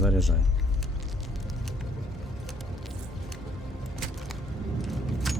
заряджає.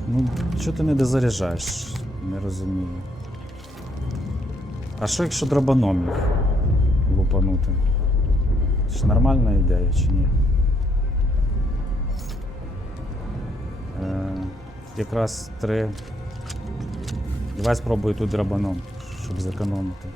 Ну, що ти не дозаряджаєш? Не розумію. А що якщо дробаном їх лупанути? Це ж нормальна ідея чи ні? Е, Якраз три. Давай спробуй тут драбаном, щоб зекономити.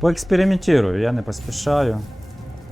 Поекспериментирую, я не поспішаю.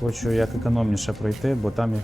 Хочу як економніше пройти, бо там їх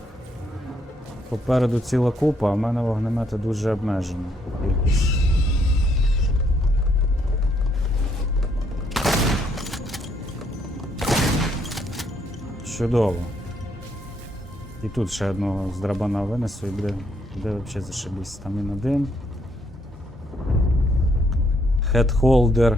попереду ціла купа, а в мене вогнемети дуже обмежені. Чудово. І тут ще одного з драбана винесу і буде, буде взагалі зашибісь. Там він один. Хедхолдер.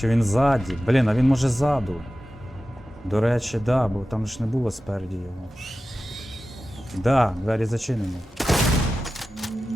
Чи він ззаді? Блін, а він може ззаду. До речі, да, бо там ж не було спереді його. Да, двері зачинені.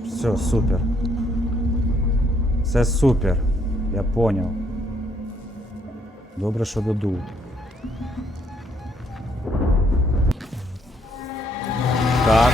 Все, супер. Це супер. Я поняв. Добре, що додув. Так.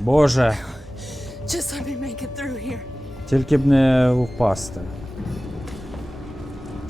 Боже. Just let me make it through here. Тільки б не впасти.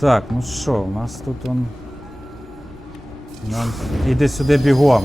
Так, ну що, у нас тут он. Нам... Іди сюди бігом.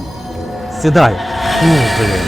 Сідай. Фу, блін.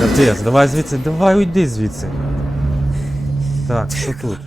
Капець, давай звідси, давай уйди звідси. Так, що тут?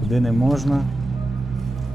Куди не можна.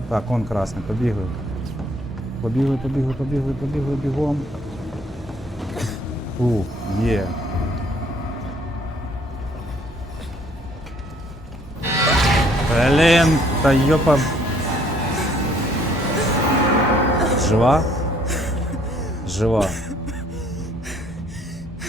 Так, он красний, побігли. Побігли, побігли, побігли, побігли бігом. Фу, є. Блін, та йопа. Жива? Жива.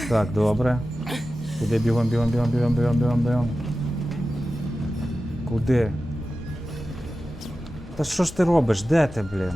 Так, добре. Куди бігом, бігом, бігом, бігом, бігом, бігом, бігом. Куди? Та що ж ти робиш? Де ти, блін?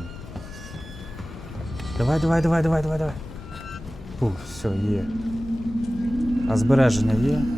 Давай, давай, давай, давай, давай, давай. Фух, все, є. А збереження є?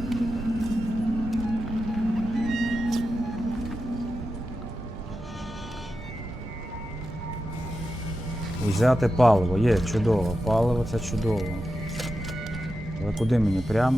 Взяти паливо. Є, чудово. Паливо це чудово. Але куди мені? Прямо?